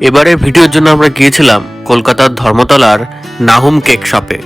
এবারের ভিডিওর জন্য আমরা গিয়েছিলাম কলকাতার ধর্মতলার নাহুম কেক শপে।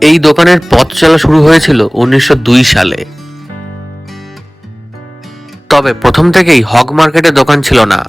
এই দোকানের পথ চলা শুরু হয়েছিল উনিশশো দুই সালে। তবে প্রথম থেকেই হক মার্কেটে দোকান ছিল না।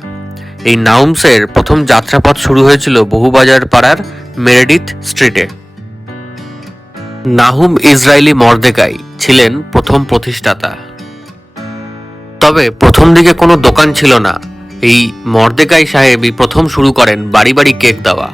এই নাউমসের প্রথম যাত্রাপথ শুরু হয়েছিল বহুবাজার পাড়ার মেরেডিথ স্ট্রিটে। নাহুম ইসরায়েলি মর্দেকাই ছিলেন প্রথম প্রতিষ্ঠাতা। তবে প্রথম দিকে কোনো দোকান ছিল না। এই মর্দেকাই সাহেবই প্রথম শুরু করেন বাড়ি বাড়ি কেক দেওয়া।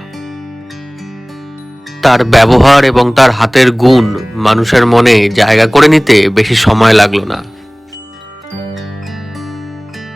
তার ব্যবহার এবং তার হাতের গুণ মানুষের মনে জায়গা করে নিতে বেশি সময় লাগল না।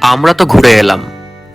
আমরা তো ঘুরে এলাম,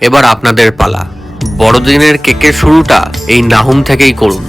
এবার আপনাদের পালা। বড়দিনের কেকের শুরুটা এই নাহুম থেকেই করুন।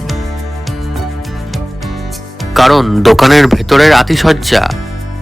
কারণ দোকানের ভেতরের আতিসজ্জা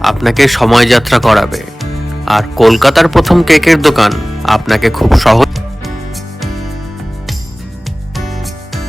আপনাকে সময় যাত্রা করাবে। আর কলকাতার প্রথম কেকের দোকান আপনাকে খুব সহজ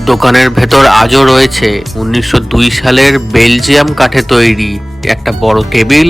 দোকানের ভেতর আজও রয়েছে উনিশশো দুই সালের বেলজিয়াম কাঠে তৈরি একটা বড় টেবিল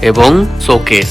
এবং শোকেস।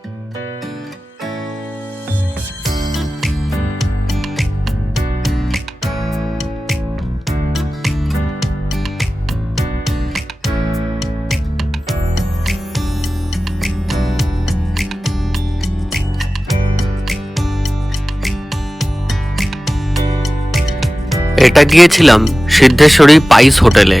এটা গিয়েছিলাম সিদ্ধেশ্বরী পাইস হোটেলে।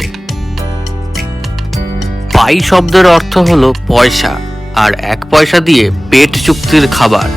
পাই শব্দের অর্থ হলো পয়সা, আর এক পয়সা দিয়ে পেট চুক্তির খাবার।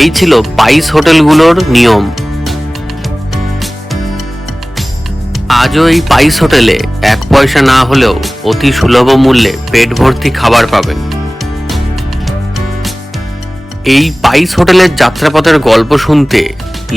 এই ছিল পাইস হোটেলগুলোর নিয়ম। আজও এই পাইস হোটেলে এক পয়সা না হলেও অতি সুলভ মূল্যে পেট ভর্তি খাবার পাবেন। এই পাইস হোটেলের যাত্রাপথের গল্প শুনতে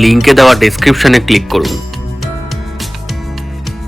লিঙ্কে দেওয়া ডেসক্রিপশনে ক্লিক করুন।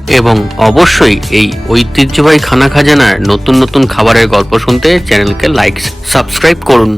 এবং অবশ্যই এই ঐতিহ্যবাহী খানা খাজানার নতুন নতুন খাবারের গল্প শুনতে চ্যানেলকে লাইক সাবস্ক্রাইব করুন।